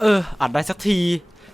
เอออัดได้สักที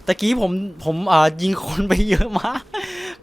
ตะกี้ผมผมอ่ายิงคนไปเยอะมาก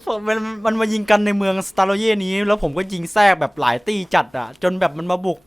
ผมมันมันมายิงกันในเมืองสตาร์โลเย่นี้ แล้วผมก็ยิงแทรกแบบหลายตีจัดอะ จนแบบมันมาบุก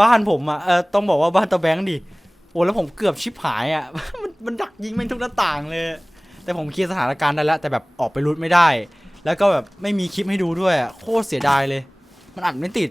บ้านผมอะเออต้องบอกว่าบ้านตะแบงค์ดิโอ้แล้วผมเกือบชิบหายอะ มันมันดักยิงแม่งทุกหน้าต่างเลย แต่ผมเคลียร์สถานการณ์ได้แล้ว แต่แบบออกไปรุดไม่ได้ แล้วก็แบบไม่มีคลิปให้ดูด้วยอะโคตรเสียดายเลย มันอัดไม่ติด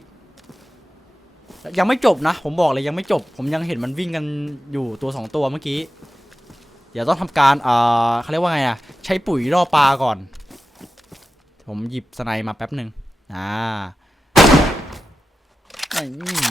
ยังไม่จบนะ ผมบอกเลยยังไม่จบ ผมยังเห็นมันวิ่งกันอยู่ตัวสองตัวเมื่อกี้ เดี๋ยวต้องทำการเอ่อเขาเรียกว่าไงอะใช้ปุ๋ยล่อปลาก่อน ผมหยิบสไนมาแป๊บหนึ่งอ่า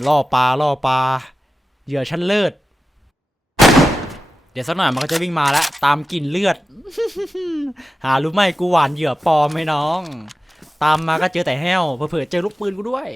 ล่อปลาล่อปลาเหยื่อชั้นเลิศเดี๋ยวสักหน่อยมันก็จะวิ่งมาแล้ว ตามกลิ่นเลือด หารู้ไหมกูหวานเหยื่อปลอมไหมน้อง ตามมาก็เจอแต่แห้วเผื่อเจอลูกปืนกูด้วย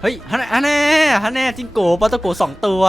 เฮ้ยฮันฮันแน่ฮันแน่จิงโกปลาตะโกสองตัว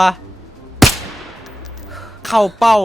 เข้าเป้า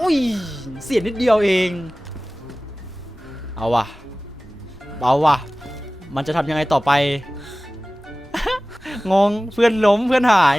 อุ้ย เสียนิดเดียวเอง เอาวะเอาวะมันจะทำยังไงต่อไป งง เพื่อนล้มเพื่อนหาย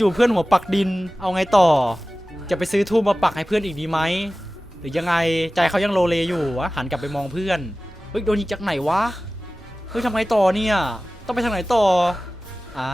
จู่ๆเพื่อนหัวปักดิน เอาไงต่อ จะไปซื้อทูบมาปักให้เพื่อนอีกดีไหม หรือยังไง ใจเขายังโลเลอยู่วะหันกลับไปมองเพื่อน เฮ้ย โดนยิงจากไหนวะ เฮ้ยทำไงต่อเนี่ย ต้องไปทางไหนต่อ อ่า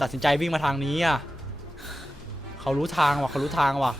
ตัดสินใจวิ่งมาทางนี้อะ เขารู้ทางว่ะเขารู้ทางว่ะ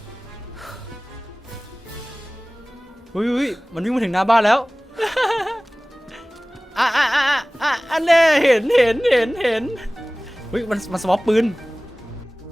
เฮ้ยเฮ้ยมันวิ่งมาถึงหน้าบ้านแล้วอะอะอะอะอะอันแน่เห็นเห็นเห็นเห็นเฮ้ยมันมันสวอปปืน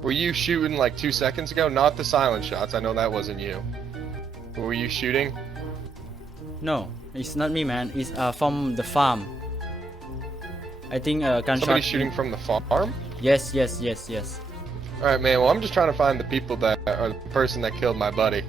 Were you shooting like two seconds ago? Not the silent shots. I know that wasn't you. But were you shooting? No, it's not me, man. It's uh, from the farm. I think uh, gunshot. Somebody shooting from the farm? Yes, yes, yes, yes. Alright, man. Well, I'm just trying to find the people that are the person that killed my buddy.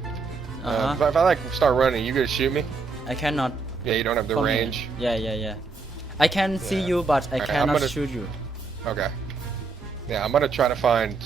Uh, Uh-huh. if, I, if I like start running, you gonna shoot me? I cannot. Yeah, you don't have the range. Yeah, yeah, yeah. I can see you, but I cannot gonna- shoot you. Okay. Yeah, I'm gonna try to find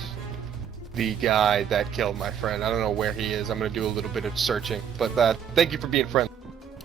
the guy that killed my friend. I don't know where he is. I'm gonna do a little bit of searching. But uh, thank you for being friendly.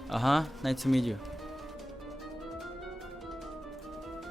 Uh huh. Nice to meet you.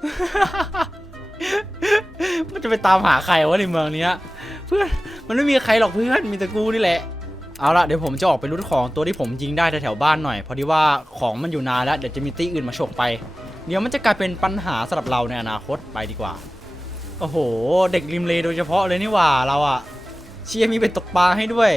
มันจะไปตามหาใครวะในเมืองเนี้ย เพื่อนมันไม่มีใครหรอกเพื่อนมีแต่กูนี่แหละ เอาละเดี๋ยวผมจะออกไปรุดของตัวที่ผมยิงได้แถวๆบ้านหน่อยพอดีว่าของมันอยู่นานแล้วเดี๋ยวจะมีตีอื่นมาฉกไป เดี๋ยวมันจะกลายเป็นปัญหาสำหรับเราในอนาคตไปดีกว่า โอ้โห เด็กริมเลโดยเฉพาะเลยนี่หว่าเราอะเชียร์มีเป็นตกปลาให้ด้วย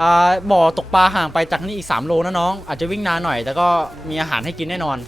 อ่าบ่อตกปลาห่างไปจากนี่อีก 3 โลนะน้อง อาจจะวิ่งนานหน่อย แต่ก็มีอาหารให้กินแน่นอน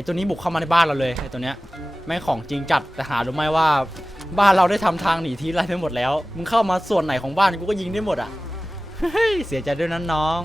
อ้ตัวนี้บุกเข้ามาในบ้านเราเลยไอ้ตัวเนี้ยแม่งของจริงจัดแต่หารู้ไหมว่า บ้านเราได้ทำทางหนีทีไรไปหมดแล้วมึงเข้ามาส่วนไหนของบ้านกูก็ยิงได้หมดอะเฮ้ยเสียใจด้วยนั้นน้อง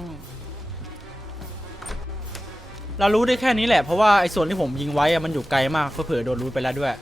เรารู้ได้แค่นี้แหละเพราะว่าไอ้ส่วนที่ผมยิงไว้อะมันอยู่ไกลมากเผื่อโดนรู้ไปแล้วด้วย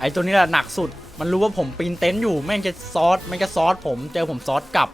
ไอ้ตัวนี้แหละหนักสุด มันรู้ว่าผมปีนเต็นท์อยู่แม่งจะซอสแม่งจะซอสผมเจอผมซอสกลับ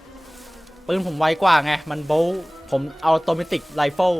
ปืนผมไวกว่าไงมันโบว์ผมเอาโตเมติกไรเฟิล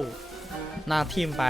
หน้าทีมไป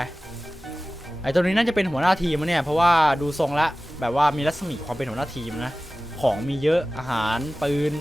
ไอ้ตัวนี้น่าจะเป็นหัวหน้าทีมนะเนี่ยเพราะว่าดูทรงละแบบว่ามีรัศมีความเป็นหัวหน้าทีมนะของมีเยอะอาหารปืน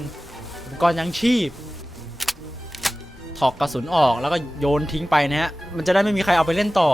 อุปกรณ์ยังชีพ ถอกกระสุนออกแล้วก็โยนทิ้งไปนะฮะมันจะได้ไม่มีใครเอาไปเล่นต่อ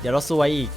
เดี๋ยวเราซวยอีก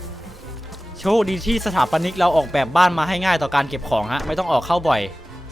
โชคดีที่สถาปนิกเราออกแบบบ้านมาให้ง่ายต่อการเก็บของฮะไม่ต้องออกเข้าบ่อย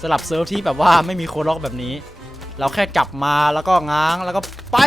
สลับเซิร์ฟที่แบบว่าไม่มีโคล็อกแบบนี้ เราแค่จับมาแล้วก็ง้างแล้วก็ไป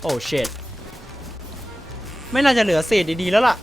โอ้เชด ไม่น่าจะเหลือเศษดีๆแล้วล่ะ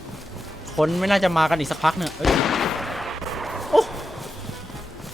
คนไม่น่าจะมากันอีกสักพักหนึ่งเอ้ยโอ้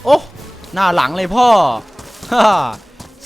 โอ้หน้าหลังเลยพ่อ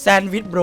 แซนด์วิชโบร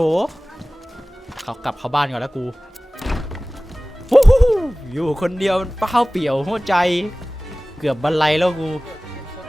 เขากลับเข้าบ้านก่อนแล้วกูฮู้ฮู้อยู่คนเดียวเป้าเปี่ยวหัวใจเกือบบรรลัยแล้วกู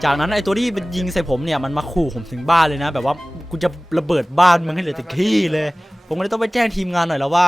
จากนั้นไอ้ตัวที่มันยิงใส่ผมเนี่ยมันมาขู่ผมถึงบ้านเลยนะ แบบว่ากูจะระเบิดบ้านมึงให้เหลือแต่ขี้เลย ผมก็เลยต้องไปแจ้งทีมงานหน่อยแล้วว่า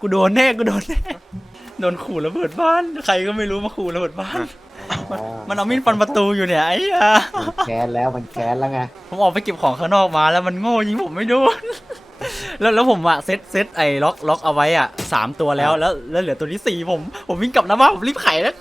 กูโดนแน่กูโดนแน่ โดนขู่ระเบิดบ้าน ใครก็ไม่รู้มาขู่ระเบิดบ้าน มันมันเอามีดฟันประตูอยู่เนี่ยไอ้ยามันแค้นแล้วมันแค้นแล้วไงผมออกไปเก็บของข้างนอกมาแล้วมันโง่ยิงผมไม่โดน แล้วแล้วผมอะเซตเซตไอ้ล็อกล็อกเอาไว้อะสามตัวแล้วแล้วแล้วเหลือตัวที่สี่ผม ผมวิ่งกลับหน้าบ้านผมรีบไขแล้ว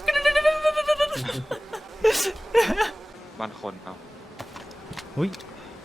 บ้านคนเอา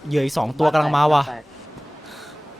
เหยื่ออีกสองตัวกำลังมาว่ะแตก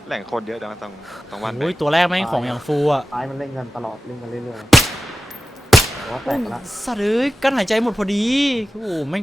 แหล่งคนเยอะจังตรงตรงวันโอ้ยตัวแรกแม่งของอย่างฟูอะซ้ายมันเล่นกันตลอดเล่นกันเรื่อยๆแต่ว่าแตกไปแล้วสัตว์เอ้ยกั้นหายใจหมดพอดีโอ้โหไม่ง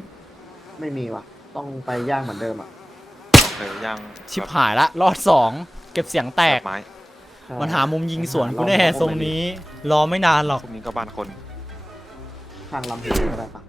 ไม่มีว่ะ ต้องไปย่างเหมือนเดิมอะโอเคย่างชิบหายละรอดสองเก็บเสียงแตก ไม้ใช่มันหามุมยิงสวนกูแน่ทรงนี้ รอไม่นานหรอกพวกนี้ก็บ้านคน ทางลำพูก็ได้ปะ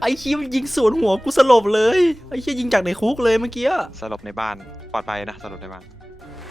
ไอ้เชี้ยมันยิงสวนหัวกูสลบเลย ไอ้เชี้ยยิงจากในคุกเลยเมื่อกี้ สลบในบ้านปลอดภัยนะสลบในบ้าน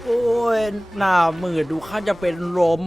โอ้ยหน้ามืดดูข้าจะเป็นลม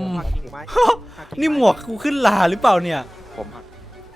นี่หมวกกูขึ้นลาหรือเปล่าเนี่ย ผมหัก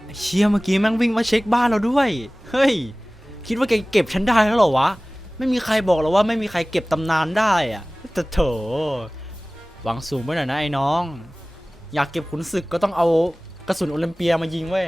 ไอ้เชี่ยเมื่อกี้แม่งวิ่งมาเช็คบ้านเราด้วย เฮ้ย คิดว่าแกเก็บฉันได้แล้วเหรอวะ ไม่มีใครบอกหรอกว่าไม่มีใครเก็บตำนานได้อะแต่เถอะหวังสูงไปหน่อยนะไอ้น้อง อยากเก็บขุนศึกก็ต้องเอากระสุนโอลิมเปียมายิงเว้ย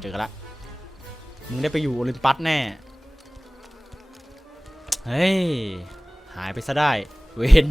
เจอละมึงได้ไปอยู่โอลิมปัสแน่ เฮ้ย หายไปซะได้ เวน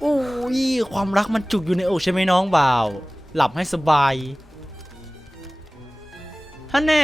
โอ้ย ความรักมันจุกอยู่ในอกใช่ไหมน้องบ่าว หลับให้สบายท่านแน่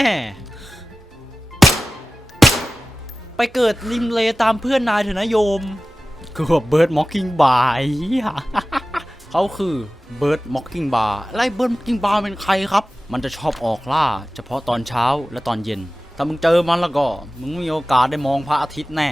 ไปเกิดริมเลตามเพื่อนนายเถอะนะโยม คือแบบเบิร์ดม็อกกิ้งบาร์เขาคือเบิร์ดม็อกกิ้งบาร์ไล่เบิร์ดม็อกกิ้งบาร์เป็นใครครับ มันจะชอบออกล่า เฉพาะตอนเช้าและตอนเย็น ถ้ามึงเจอมันแล้วก็ มึงมีโอกาสได้มองพระอาทิตย์แน่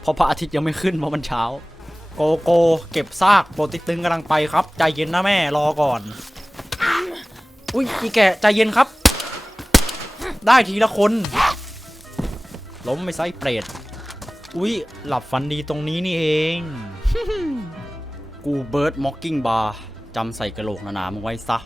เพราะพระอาทิตย์ยังไม่ขึ้นเพราะมันเช้า โกโก้เก็บซากโปรติตึงกำลังไปครับ ใจเย็นนะแม่รอก่อน อุ้ยอีแกใจเย็นครับ ได้ทีละคน ล้มไปไซเปรต อุ้ยหลับฝันดีตรงนี้นี่เอง กูเบิร์ดม็อกกิ้งบาร์จำใส่กระโหลกหนาๆมึงไว้ซะ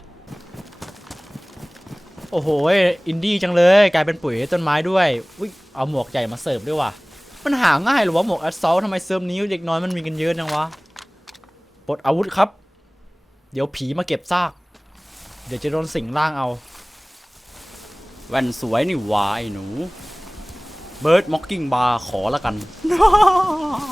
โอ้โห อินดี้จังเลย กลายเป็นปุ๋ยต้นไม้ด้วย อุ้ยเอาหมวกใหญ่มาเสิร์ฟด้วยว่ะ มันหาง่ายเหรือวะหมวกแอสซอลทำไมเซิร์ฟนี้เด็กน้อยมันมีกันเยอะจังวะปลดอาวุธครับ เดี๋ยวผีมาเก็บซาก เดี๋ยวจะโดนสิงร่างเอา แว่นสวยนี่หวาไอ้หนู เบิร์ดม็อกกิ้งบาร์ขอละกัน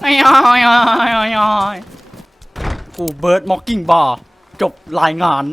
ไอ้ยอยอยอยกูเบิร์ดม็อกกิ้งบาร์จบรายงาน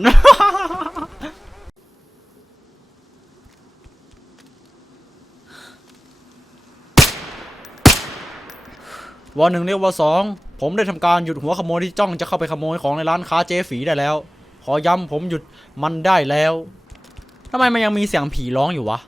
วอหนึ่งเรียกวอสองผมได้ทำการหยุดหัวขโมยที่จ้องจะเข้าไปขโมยของในร้านค้าเจ๊ฝีได้แล้ว ขอย้ำผมหยุดมันได้แล้วทำไมมันยังมีเสียงผีร้องอยู่วะ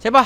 ใช่ปะ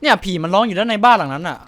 เนี่ยผีมันร้องอยู่ด้านในบ้านหลังนั้นอะ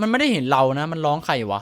มันไม่ได้เห็นเรานะ มันร้องใครวะ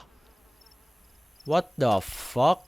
What the fuck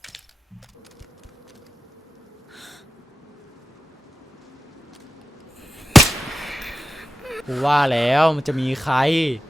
กูว่าแล้วมันจะมีใคร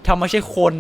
ถ้าไม่ใช่คน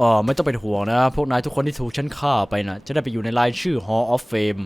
อ๋อไม่ต้องเป็นห่วงนะ พวกนายทุกคนที่ถูกฉันฆ่าไปนะจะได้ไปอยู่ในรายชื่อ Hall of Fame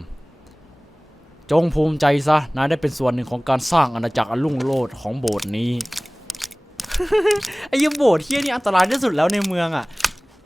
จงภูมิใจซะ นายได้เป็นส่วนหนึ่งของการสร้างอาณาจักรอันรุ่งโรจน์ของโบสถ์นี้ ไอ้ยโบสถ์เฮียนี่อันตรายที่สุดแล้วในเมืองอะ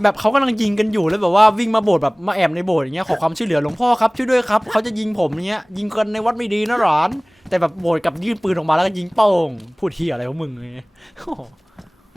แบบเขากำลังยิงกันอยู่แล้วแบบว่าวิ่งมาโบสถ์แบบมาแอบในโบสถ์อย่างเงี้ยขอความช่วยเหลือหลวงพ่อครับช่วยด้วยครับเขาจะยิงผมเงี้ยยิงกันในวัดไม่ดีนะหลาน แต่แบบโบสถ์กับยื่นปืนออกมาแล้วก็ยิงโป้งพูดเฮียอะไรของมึงเนี่ยโอ้โห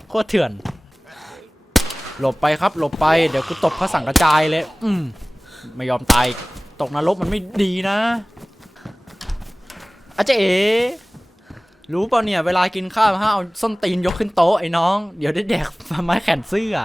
โคตรเถื่อน หลบไปครับหลบไปเดี๋ยวกูตบพระสังกระจายเลย อืมไม่ยอมตายตกนรกมันไม่ดีนะ อาเจ๊เอรู้เปล่าเนี่ย เวลากินข้าวห้าเอาส้นตีนยกขึ้นโต๊ะไอ้น้อง เดี๋ยวได้แดกไม้แขนเสื้อ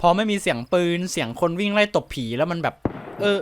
พอไม่มีเสียงปืนเสียงคนวิ่งไล่ตบผีแล้วมันแบบ เออ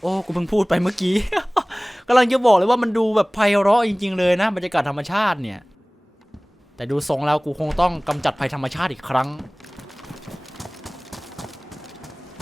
โอ้กูเพิ่งพูดไปเมื่อกี้ กำลังจะบอกเลยว่ามันดูแบบไพเราะจริง ๆ เลยนะบรรยากาศธรรมชาติเนี่ย แต่ดูทรงแล้วกูคงต้องกำจัดภัยธรรมชาติอีกครั้ง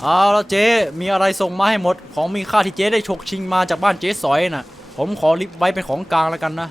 เอาแล้วเจ๊มีอะไรส่งมาให้หมด ของมีค่าที่เจ๊ได้ฉกชิงมาจากบ้านเจ๊สอยน่ะ ผมขอริบไว้เป็นของกลางแล้วกันนะ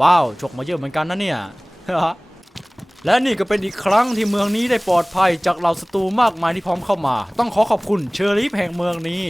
ว้าวฉกมาเยอะเหมือนกันนะเนี่ยและนี่ก็เป็นอีกครั้งที่เมืองนี้ได้ปลอดภัยจากเหล่าศัตรูมากมายที่พร้อมเข้ามา ต้องขอขอบคุณเชอริฟแห่งเมืองนี้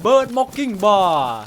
เบิร์ดม็อกกิ้งบาร์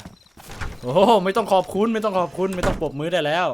โอ้ไม่ต้องขอบคุณไม่ต้องขอบคุณไม่ต้องปรบมือได้แล้ว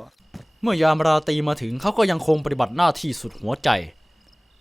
เมื่อยามราตรีมาถึงเขาก็ยังคงปฏิบัติหน้าที่สุดหัวใจ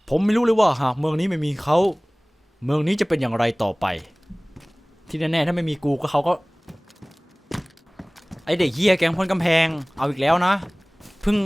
ผมไม่รู้เลยว่าหากเมืองนี้ไม่มีเขา เมืองนี้จะเป็นอย่างไรต่อไป ที่แน่ๆถ้าไม่มีกูก็เขาก็ ไอเด็กเฮียแกงพลกำแพง เอาอีกแล้วนะ เพิ่ง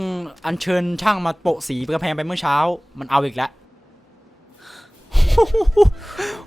อัญเชิญช่างมาโปะสีกำแพงไปเมื่อเช้า มันเอาอีกแล้ว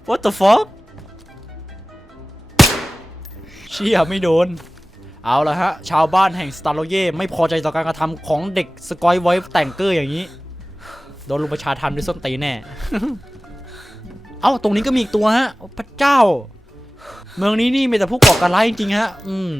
What the fuck เชี่ยไม่โดน เอาละฮะ ชาวบ้านแห่งสตาร์โลเย่ไม่พอใจต่อการกระทำของเด็กสกอยไวฟ์แต่งเกอร์อย่างนี้ โดนลุงประชาทันด้วยส้นตีแน่ เอ้า ตรงนี้ก็มีอีกตัวฮะ พระเจ้า เมืองนี้นี่มีแต่ผู้ก่อการร้ายจริงๆฮะ อืม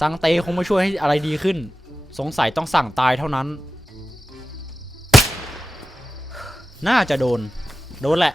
สังเตคงไม่ช่วยให้อะไรดีขึ้น สงสัยต้องสั่งตายเท่านั้น น่าจะโดน โดนแหละ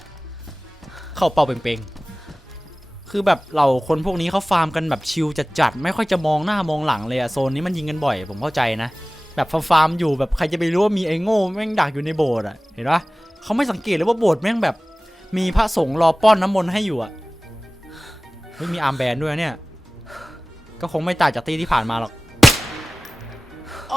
เข้าเป่าเป่งๆ คือแบบเราคนพวกนี้เขาฟาร์มกันแบบชิลจัดๆ ไม่ค่อยจะมองหน้ามองหลังเลยอะโซนนี้มันยิงกันบ่อย ผมเข้าใจนะ แบบฟาร์มอยู่แบบใครจะไปรู้ว่ามีไอ้โง่แม่งดักอยู่ในโบสถ์อะเห็นปะเขาไม่สังเกตเลยว่าโบสถ์แม่งแบบ มีพระสงฆ์รอป้อนน้ำมนต์ให้อยู่อะไม่มีอาร์มแบนด้วยเนี่ย ก็คงไม่ต่างจากตีที่ผ่านมาหรอก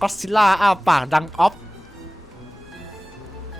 ก็ซิล่าอ้าปากดังออฟ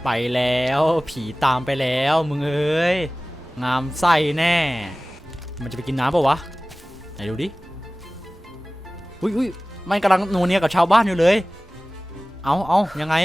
ไปแล้วผีตามไปแล้วมึงเอ้ยงามไส้แน่ มันจะไปกินน้ำเปล่าวะ ไหนดูดิ อุ้ยอุ้ยมันกำลังนัวเนียกับชาวบ้านอยู่เลย เอาเอายังไง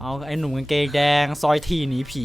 เอาไอ้หนุ่มกางเกงแดง ซอยทีหนีผี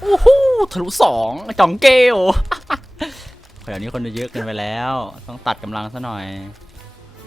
โอ้โหทะลุสองจ่องเกล แถวนี้คนเยอะเกินไปแล้ว ต้องตัดกำลังซะหน่อย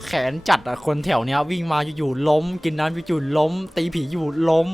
แขนจัดอะคนแถวเนี้ยวิ่งมาอยู่ๆล้ม กินน้ำอยู่ๆล้ม ตีผีอยู่ล้ม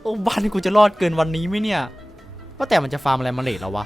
โอ้บ้านกูจะรอดเกินวันนี้ไหมเนี่ยว่าแต่มันจะฟาร์มอะไรมาเลทแล้ววะ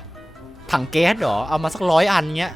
ถังแก๊สเหรอเอามาสักร้อยอันเงี้ย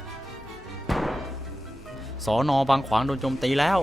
สอนอบางขวางโดนโจมตีแล้ว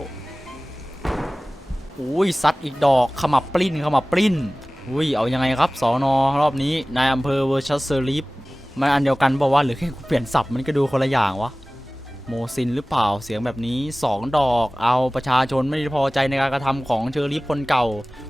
อุ้ยซัดอีกดอกขมับปลิ้นขมับปลิ้นอุ้ยเอายังไงครับสอนอรอบนี้นายอำเภอเวอร์ชัสเซอร์ลิฟ มันอันเดียวกันเปล่าหรือแค่กูเปลี่ยนศัพท์มันก็ดูคนละอย่างวะโมซินหรือเปล่าเสียงแบบนี้ 2 ดอกเอาประชาชนไม่พอใจในการกระทำของเชอริฟคนเก่า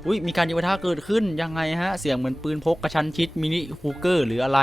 อุ้ยมีการยิงปะทะเกิดขึ้นยังไงฮะ เสียงเหมือนปืนพกกระชั้นชิดมินิฮูเกอร์หรืออะไร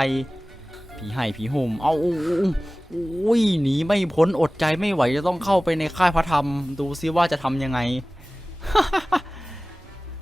ผีไห่ผีห่มเอาอุ้ยหนีไม่พ้นอดใจไม่ไหวจะต้องเข้าไปในค่ายพระธรรม ดูซิว่าจะทำยังไง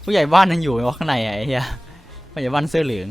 ผู้ใหญ่บ้านยังอยู่ไหมวะข้างในอะไอ้เหี้ยผู้ใหญ่บ้านเสื้อเหลือง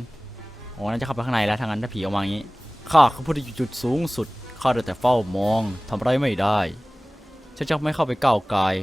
โอ้น่าจะเข้าไปข้างในแล้วทางนั้นถ้าผีออกมาอย่างนี้ ข้าคือผู้ที่อยู่จุดสูงสุด ข้าได้แต่เฝ้ามองทำไรไม่ได้ฉันจะไม่เข้าไปก้าวไกาย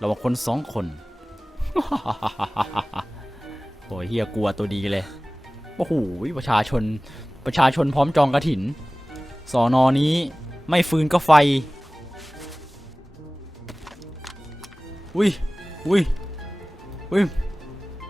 ระหว่างคนสองคนโอ้ยเฮียกลัวตัวดีเลยโอ้โหประชาชนประชาชนพร้อมจองกระถิน สอนอนี้ไม่ฟืนก็ไฟ อุ้ยอุ้ยอุ้ย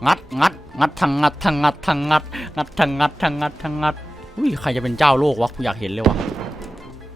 งัดงัดงัดทางงัดทางงัดทางงัดงัดทางงัดทางงัดทางงัดอุ้ยใครจะเป็นเจ้าโลกวะกูอยากเห็นเลยวะ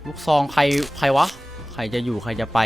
ลูกซองใครใครวะ ใครจะอยู่ใครจะไป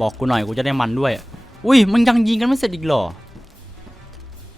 บอกกูหน่อยกูจะได้มันด้วย อุ้ยมันยังยิงกันไม่เสร็จอีกเหรอ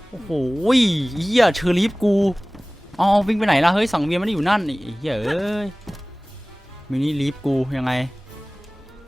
โอ้โหเหี้ยเชอรีฟกูอ๋อวิ่งไปไหนล่ะเฮ้ยสังเวียนไม่ได้อยู่นั่นอ้เหี้ยเอ้ยมินิลีฟกูยังไง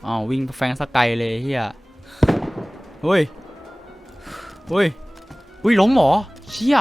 อ๋อวิ่งแฟงสกไกลเลยเฮียเฮ้ยเฮ้ย เฮ้ยล้มหรอเชี่ย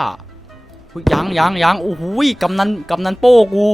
เฮ้ยยังยังยังโอ้โหกำนันกำนันโป้กู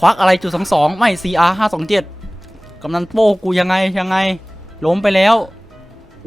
ควักอะไรจุดสองสองไม่ CR ห้าสองเจ็ดกำนันโป้กูยังไงยังไง ล้มไปแล้ว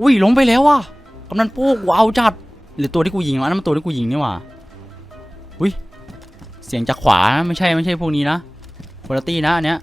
อุ้ยล้มไปแล้วว่ะกำนันโป้กูเอาจัดหรือตัวที่กูยิงวะนั่นมันตัวที่กูยิงนี่หว่าอุ้ยเสียงจากขวานะไม่ใช่ไม่ใช่พวกนี้นะคุณตี้นะอันเนี้ย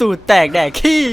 ตูดแตกแดกขี้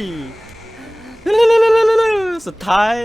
สุดท้าย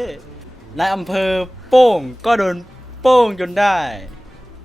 นายอำเภอโป้งก็โดนโป้งจนได้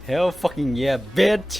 Hell fucking yeah bitch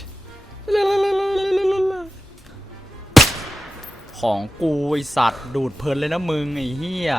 ของกูไอสัตว์ดูดเพลินเลยนะมึงไอ้เหี้ย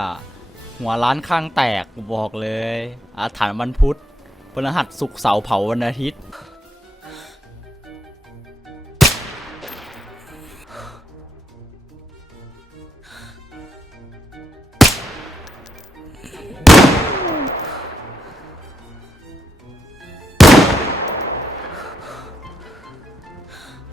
หัวร้านข้างแตกกูบอกเลย อาถรรพ์วันพุธพฤหัสศุกเสาร์เผาวันอาทิตย์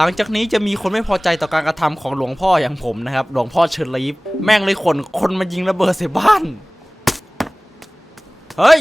หลังจากนี้จะมีคนไม่พอใจต่อการกระทำของหลวงพ่ออย่างผมนะครับ หลวงพ่อเชิญลีฟแม่งเลยขนคนมายิงระเบิดใส่บ้าน เฮ้ย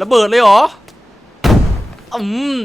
ระเบิดเลยเหรอ อืม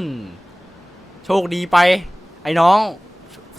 โชคดีไป ไอ้น้อง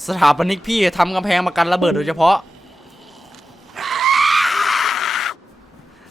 สถาปนิกพี่ทำกำแพงมากันระเบิดโดยเฉพาะ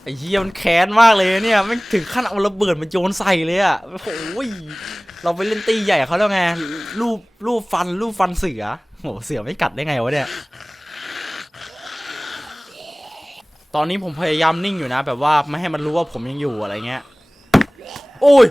ไอ้เหี้ยมันแค้นมากเลยเนี่ยไม่ถึงขั้นเอาระเบิดมาโยนใส่เลยอะโอ้ยเราไปเล่นตีใหญ่เขาแล้วไงรูปรูปฟันรูปฟันเสือโหเสือไม่กัดได้ไงวะเนี่ย ตอนนี้ผมพยายามนิ่งอยู่นะ แบบว่าไม่ให้มันรู้ว่าผมยังอยู่อะไรเงี้ย โอ้ย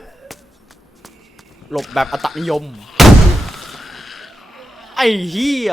หลบแบบอตนิยม ไอ้เฮีย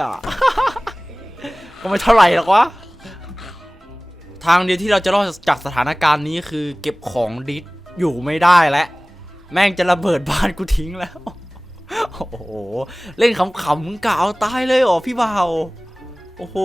ก็ไม่เท่าไหร่หรอกวะ ทางเดียวที่เราจะรอดจากสถานการณ์นี้คือเก็บของดิสอยู่ไม่ได้แล้วแม่งจะระเบิดบ้านกูทิ้งแล้ว โอ้โห เล่นขำๆมึงกะเอาตายเลยเหรอพี่บ่าว โอ้โห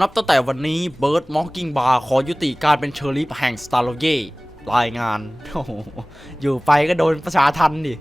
นับตั้งแต่วันนี้เบิร์ดมอ k กิ้งบาร์ขอยุติการเป็นเชอร์ลิฟแห่งสตาร์โลเย่รายงาน โอ้โห อยู่ไปก็โดนประชาทันดิ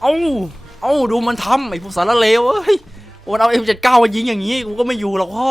เอ้า เอ้า ดูมันทำไอ้พวกสารเลวเอ้ย มันเอา M79 มายิงอย่างนี้กูก็ไม่อยู่หรอกพ่อ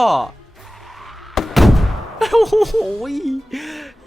โอ้โห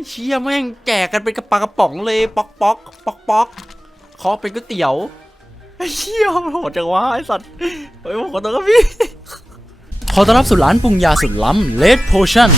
เชี่ยแม่งแจกกันเป็นกระปากระป๋องเลยป๊อกป๊อกป๊อกป๊อกขอเป็นก๋วยเตี๋ยวเชี่ยโหดจังวะไอสัตว์เฮ้ยผมขอโทษครับพี่ขอต้อนรับสู่ร้านปรุงยาสุดล้ำ Red Potion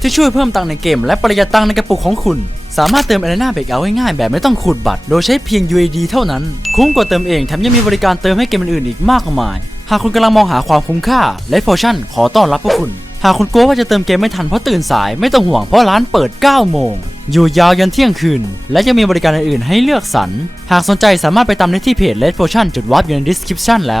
ที่ช่วยเพิ่มตังในเกมและประหยัดตังในกระปุกของคุณ สามารถเติม Arena b r e a k o u t ง่ายๆแบบไม่ต้องขูดบัตร โดยใช้เพียง UAD เท่านั้น คุ้มกว่าเติมเองแถมยังมีบริการเติมให้เกมอื่นๆอีกมากมาย หากคุณกำลังมองหาความคุ้มค่า Red Potion ขอต้อนรับพวกคุณ หากคุณกลัวว่าจะเติมเกมไม่ทันเพราะตื่นสายไม่ต้องห่วงเพราะร้านเปิด 9 โมง อยู่ยาวยันเที่ยงคืน และยังมีบริการอื่นๆให้เลือกสรร หากสนใจสามารถไปตามได้ที่เพจ Red Potion จุดวาร์ปอยู่ใน description แล้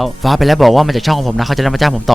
วฟ้าไปแล้วบอกว่ามาจากช่องของผมนะเขาจะได้มาจ้างผมต่อ